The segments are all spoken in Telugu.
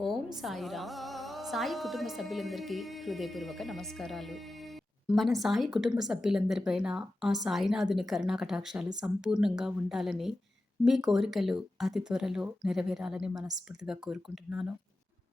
ఓం సాయిరామ్. సాయి కుటుంబ సభ్యులందరికీ హృదయపూర్వక నమస్కారాలు. మన సాయి కుటుంబ సభ్యులందరిపైన ఆ సాయినాథుని కరుణా కటాక్షాలు సంపూర్ణంగా ఉండాలని మీ కోరికలు అతి త్వరలో నెరవేరాలని మనస్ఫూర్తిగా కోరుకుంటున్నాను.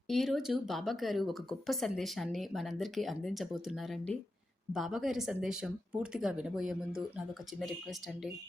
ఈరోజు బాబాగారు ఒక గొప్ప సందేశాన్ని మనందరికీ అందించబోతున్నారండి. బాబాగారి సందేశం పూర్తిగా వినబోయే ముందు నాదొక చిన్న రిక్వెస్ట్ అండి.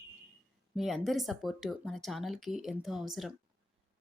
మీ అందరి సపోర్టు మన ఛానల్కి ఎంతో అవసరం.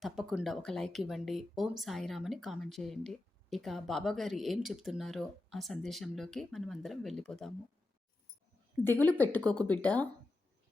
తప్పకుండా ఒక లైక్ ఇవ్వండి. ఓం సాయిరామ్ అని కామెంట్ చేయండి. ఇక బాబాగారు ఏం చెప్తున్నారో ఆ సందేశంలోకి మనం అందరం వెళ్ళిపోతాము దిగులు పెట్టుకోకు బిడ్డ.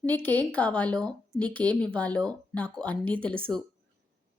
నీకేం కావాలో నీకేం ఇవ్వాలో నాకు అన్నీ తెలుసు.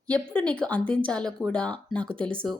ఎప్పుడు నీకు అందించాలో కూడా నాకు తెలుసు.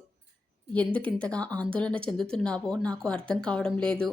ఎందుకింతగా ఆందోళన చెందుతున్నావో నాకు అర్థం కావడం లేదు.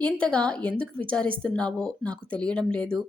ఇంతగా ఎందుకు విచారిస్తున్నావో నాకు తెలియడం లేదు.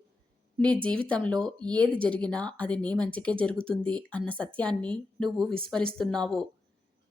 నీ జీవితంలో ఏది జరిగినా అది నీ మంచికే జరుగుతుంది అన్న సత్యాన్ని నువ్వు విస్మరిస్తున్నావు.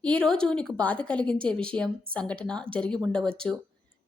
ఈరోజు నీకు బాధ కలిగించే విషయం సంఘటన జరిగి ఉండవచ్చు.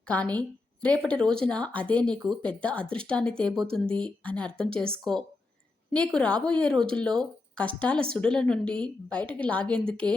కానీ రేపటి రోజున అదే నీకు పెద్ద అదృష్టాన్ని తేబోతుంది అని అర్థం చేసుకో. నీకు రాబోయే రోజుల్లో కష్టాల సుడుల నుండి బయటకు లాగేందుకే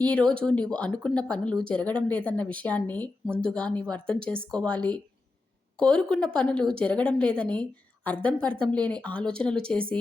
ఈరోజు నీవు అనుకున్న పనులు జరగడం లేదన్న విషయాన్ని ముందుగా నీవు అర్థం చేసుకోవాలి. కోరుకున్న పనులు జరగడం లేదని అర్థం పర్థం లేని ఆలోచనలు చేసి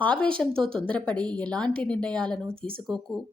ఆవేశంతో తొందరపడి ఎలాంటి నిర్ణయాలను తీసుకోకు.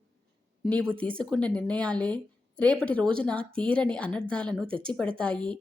నీవు తీసుకున్న నిర్ణయాలే రేపటి రోజున తీరని అనర్థాలను తెచ్చిపెడతాయి.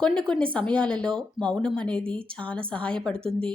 కొన్ని కొన్ని సమయాలలో మౌనం అనేది చాలా సహాయపడుతుంది.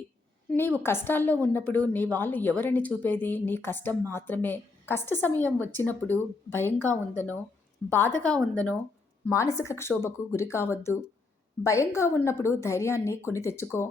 నీవు కష్టాల్లో ఉన్నప్పుడు నీ వాళ్ళు ఎవరని చూపేది? నీ కష్టం మాత్రమే. కష్ట సమయం వచ్చినప్పుడు భయంగా ఉందనో బాధగా ఉందనో మానసిక క్షోభకు గురి కావద్దు. భయంగా ఉన్నప్పుడు ధైర్యాన్ని కొని తెచ్చుకో.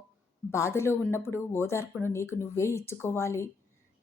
బాధలో ఉన్నప్పుడు ఓదార్పును నీకు నువ్వే ఇచ్చుకోవాలి.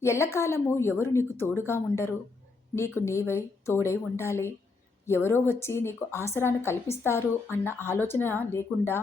ఎల్లకాలము ఎవరు నీకు తోడుగా ఉండరు. నీకు నీవై తోడై ఉండాలి. ఎవరో వచ్చి నీకు ఆసరాను కల్పిస్తారు అన్న ఆలోచన లేకుండా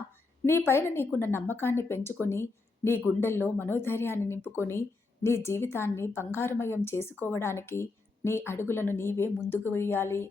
నీ పైన నీకున్న నమ్మకాన్ని పెంచుకొని నీ గుండెల్లో మనోధైర్యాన్ని నింపుకొని నీ జీవితాన్ని బంగారమయం చేసుకోవడానికి నీ అడుగులను నీవే ముందుకు వేయాలి.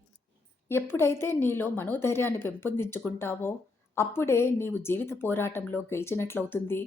ఎప్పుడైతే నీలో మనోధైర్యాన్ని పెంపొందించుకుంటావో అప్పుడే నీవు జీవిత పోరాటంలో గెలిచినట్లవుతుంది.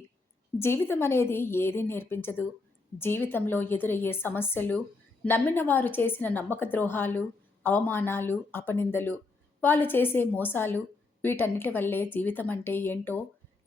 జీవితం అనేది ఏదీ నేర్పించదు. జీవితంలో ఎదురయ్యే సమస్యలు నమ్మిన వారు చేసిన నమ్మక ద్రోహాలు అవమానాలు అపనిందలు వాళ్ళు చేసే మోసాలు వీటన్నిటి వల్లే జీవితం అంటే ఏంటో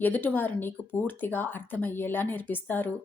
ఎదుటివారు నీకు పూర్తిగా అర్థమయ్యేలా నేర్పిస్తారు.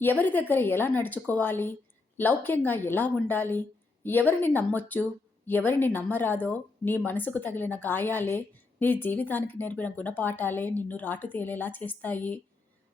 ఎవరి దగ్గర ఎలా నడుచుకోవాలి? లౌక్యంగా ఎలా ఉండాలి? ఎవరిని నమ్మొచ్చు? ఎవరిని నమ్మరాదో నీ మనసుకు తగిలిన గాయాలే నీ జీవితానికి నేర్పిన గుణపాఠాలే నిన్ను రాటు తేలేలా చేస్తాయి.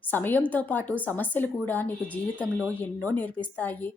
సమయంతో పాటు సమస్యలు కూడా నీకు జీవితంలో ఎన్నో నేర్పిస్తాయి.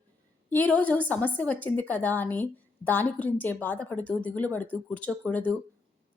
ఈరోజు సమస్య వచ్చింది కదా అని దాని గురించే బాధపడుతూ దిగులు పడుతూ కూర్చోకూడదు.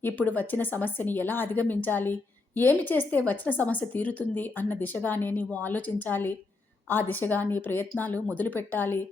ఇప్పుడు వచ్చిన సమస్యని ఎలా అధిగమించాలి? ఏమి చేస్తే వచ్చిన సమస్య తీరుతుంది అన్న దిశగానే నీవు ఆలోచించాలి. ఆ దిశగా నీ ప్రయత్నాలు మొదలుపెట్టాలి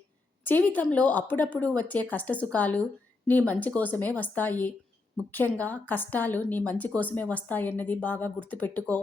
జీవితంలో అప్పుడప్పుడు వచ్చే కష్టసుఖాలు నీ మంచి కోసమే వస్తాయి. ముఖ్యంగా కష్టాలు నీ మంచి కోసమే వస్తాయన్నది బాగా గుర్తుపెట్టుకో.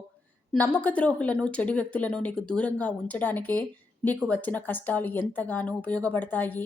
నమ్మక ద్రోహులను చెడు వ్యక్తులను నీకు దూరంగా ఉంచడానికే నీకు వచ్చిన కష్టాలు ఎంతగానో ఉపయోగపడతాయి.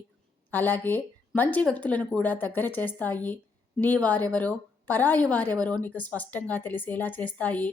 అలాగే మంచి వ్యక్తులను కూడా దగ్గర చేస్తాయి. నీ వారెవరో పరాయి వారెవరో నీకు స్పష్టంగా తెలిసేలా చేస్తాయి.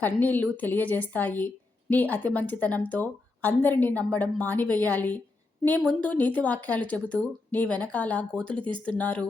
కన్నీళ్ళు తెలియజేస్తాయి. నీ అతి మంచితనంతో అందరినీ నమ్మడం మానివేయాలి. నీ ముందు నీతి వాక్యాలు చెబుతూ నీ వెనకాల గోతులు తీస్తున్నారు.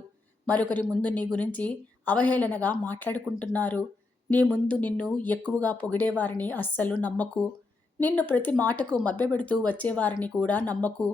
మరొకరి ముందు నీ గురించి అవహేళనగా మాట్లాడుకుంటున్నారు. నీ ముందు నిన్ను ఎక్కువగా పొగిడేవారిని అస్సలు నమ్మకు. నిన్ను ప్రతి మాటకు మభ్యపెడుతూ వచ్చేవారిని కూడా నమ్మకు.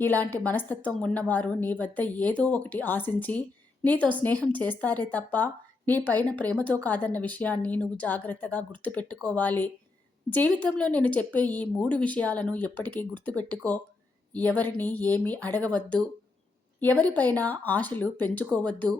ఇలాంటి మనస్తత్వం ఉన్నవారు నీ వద్ద ఏదో ఒకటి ఆశించి నీతో స్నేహం చేస్తారే తప్ప నీ పైన ప్రేమతో కాదన్న విషయాన్ని నువ్వు జాగ్రత్తగా గుర్తుపెట్టుకోవాలి. జీవితంలో నేను చెప్పే ఈ మూడు విషయాలను ఎప్పటికీ గుర్తుపెట్టుకో. ఎవరిని ఏమీ అడగవద్దు. ఎవరిపైన ఆశలు పెంచుకోవద్దు.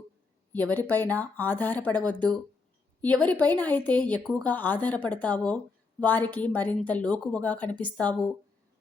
ఎవరిపైన ఆధారపడవద్దు. ఎవరిపైన అయితే ఎక్కువగా ఆధారపడతావో వారికి మరింత లోకువగా కనిపిస్తావు.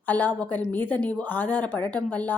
అలా ఒకరి మీద నీవు ఆధారపడటం వల్ల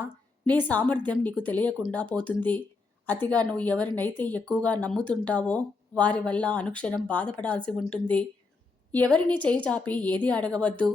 నీ సామర్థ్యం నీకు తెలియకుండా పోతుంది. అతిగా నువ్వు ఎవరినైతే ఎక్కువగా నమ్ముతుంటావో వారి వల్ల అనుక్షణం బాధపడాల్సి ఉంటుంది. ఎవరిని చేయి చాపి ఏది అడగవద్దు.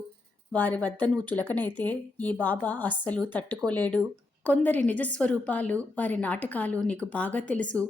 వారి వద్ద నువ్వు చులకనైతే ఈ బాబా అస్సలు తట్టుకోలేడు. కొందరి నిజస్వరూపాలు వారి నాటకాలు నీకు బాగా తెలుసు.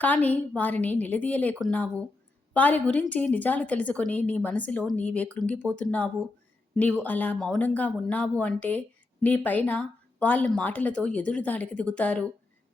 కానీ వారిని నిలదీయలేకున్నావు. వారి గురించి నిజాలు తెలుసుకొని నీ మనసులో నీవే కృంగిపోతున్నావు. నీవు అలా మౌనంగా ఉన్నావు అంటే నీ పైన వాళ్ళ మాటలతో ఎదురుదాడికి దిగుతారు.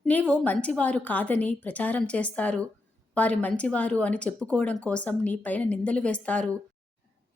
నీవు మంచివారు కాదని ప్రచారం చేస్తారు. వారి మంచివారు అని చెప్పుకోవడం కోసం నీ పైన నిందలు వేస్తారు.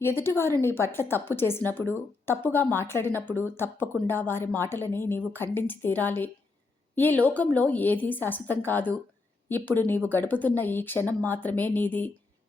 ఎదుటివారు నీ పట్ల తప్పు చేసినప్పుడు తప్పుగా మాట్లాడినప్పుడు తప్పకుండా వారి మాటలని నీవు ఖండించి తీరాలి. ఈ లోకంలో ఏదీ శాశ్వతం కాదు. ఇప్పుడు నీవు గడుపుతున్న ఈ క్షణం మాత్రమే నీది.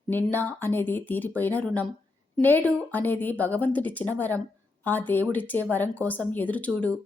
నిన్న అనేది తీరిపోయిన రుణం. నేడు అనేది భగవంతుడిచ్చిన వరం. ఆ దేవుడిచ్చే వరం కోసం ఎదురుచూడు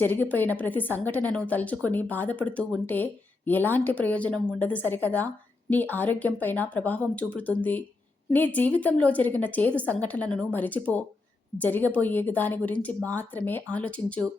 జరిగిపోయిన ప్రతి సంఘటనను తలుచుకొని బాధపడుతూ ఉంటే ఎలాంటి ప్రయోజనం ఉండదు సరికదా? నీ ఆరోగ్యంపైన ప్రభావం చూపుతుంది. నీ జీవితంలో జరిగిన చేదు సంఘటనలను మరిచిపో. జరగబోయే దాని గురించి మాత్రమే ఆలోచించు.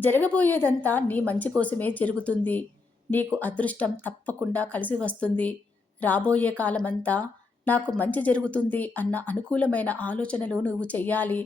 జరగబోయేదంతా నీ మంచి కోసమే జరుగుతుంది. నీకు అదృష్టం తప్పకుండా కలిసి వస్తుంది. రాబోయే కాలమంతా నాకు మంచి జరుగుతుంది అన్న అనుకూలమైన ఆలోచనలు నువ్వు చెయ్యాలి.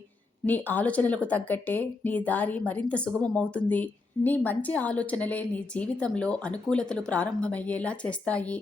నీ ఆలోచనలకు తగ్గట్టే నీ దారి మరింత సుగమమవుతుంది. నీ మంచి ఆలోచనలే నీ జీవితంలో అనుకూలతలు ప్రారంభమయ్యేలా చేస్తాయి.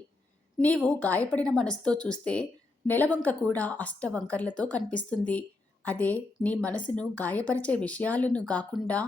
నీవు గాయపడిన మనసుతో చూస్తే నెలవంక కూడా అష్టవంకర్లతో కనిపిస్తుంది. అదే నీ మనసును గాయపరిచే విషయాలను కాకుండా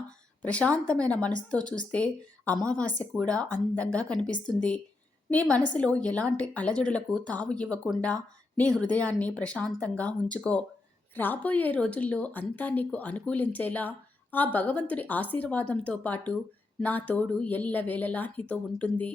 ప్రశాంతమైన మనసుతో చూస్తే అమావాస్య కూడా అందంగా కనిపిస్తుంది. నీ మనసులో ఎలాంటి అలజడులకు తావు ఇవ్వకుండా నీ హృదయాన్ని ప్రశాంతంగా ఉంచుకో. రాబోయే రోజుల్లో అంతా నీకు అనుకూలించేలా ఆ భగవంతుడి ఆశీర్వాదంతో పాటు నా తోడు ఎల్లవేళలా నీతో ఉంటుంది.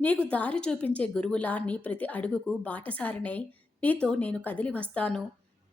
నీకు దారి చూపించే గురువులా నీ ప్రతి అడుగుకు బాటసారినై నీతో నేను కదిలి వస్తాను.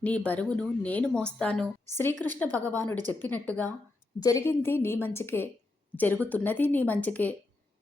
నీ బరువును నేను మోస్తాను. శ్రీకృష్ణ భగవానుడు చెప్పినట్టుగా జరిగింది నీ మంచికే జరుగుతున్నది నీ మంచికే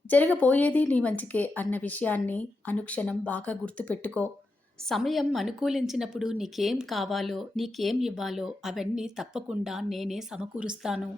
జరగబోయేది నీ మంచికే అన్న విషయాన్ని అనుక్షణం బాగా గుర్తుపెట్టుకో. సమయం అనుకూలించినప్పుడు నీకేం కావాలో నీకేం ఇవ్వాలో అవన్నీ తప్పకుండా నేనే సమకూరుస్తాను.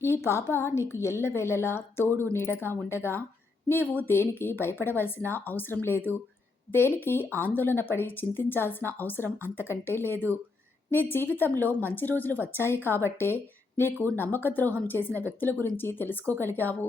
ఈ పాప నీకు ఎల్లవేళలా తోడు నీడగా ఉండగా నీవు దేనికి భయపడవలసిన అవసరం లేదు. దేనికి ఆందోళన పడి చింతించాల్సిన అవసరం అంతకంటే లేదు. నీ జీవితంలో మంచి రోజులు వచ్చాయి కాబట్టే నీకు నమ్మక ద్రోహం చేసిన వ్యక్తుల గురించి తెలుసుకోగలిగావు.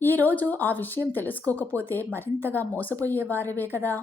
ఈరోజు ఆ విషయం తెలుసుకోకపోతే మరింతగా మోసపోయేవారివే కదా.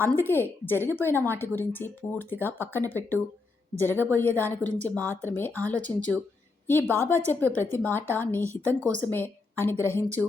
అందుకే జరిగిపోయిన వాటి గురించి పూర్తిగా పక్కన పెట్టు. జరగబోయే దాని గురించి మాత్రమే ఆలోచించు. ఈ బాబా చెప్పే ప్రతి మాట నీ హితం కోసమే అని గ్రహించు.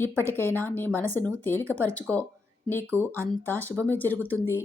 ఇప్పటికైనా నీ మనసును తేలికపరుచుకో. నీకు అంతా శుభమే జరుగుతుంది.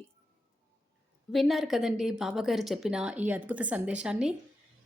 విన్నారు కదండి బాబాగారు చెప్పిన ఈ అద్భుత సందేశాన్ని?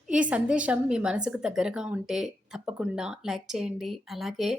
ఈ సందేశం మీ మనసుకు దగ్గరగా ఉంటే తప్పకుండా లైక్ చేయండి. అలాగే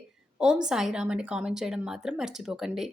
ఓం సాయిరామ్ అని కామెంట్ చేయడం మాత్రం మర్చిపోకండి.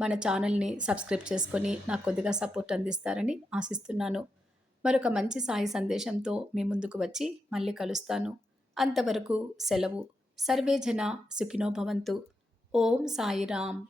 మన ఛానల్ని సబ్స్క్రైబ్ చేసుకొని నాకు కొద్దిగా సపోర్ట్ అందిస్తారని ఆశిస్తున్నాను. మరొక మంచి సాయి సందేశంతో మీ ముందుకు వచ్చి మళ్ళీ కలుస్తాను. అంతవరకు సెలవు. సర్వే జన సుఖినో భవంతు. ఓం సాయిరామ్.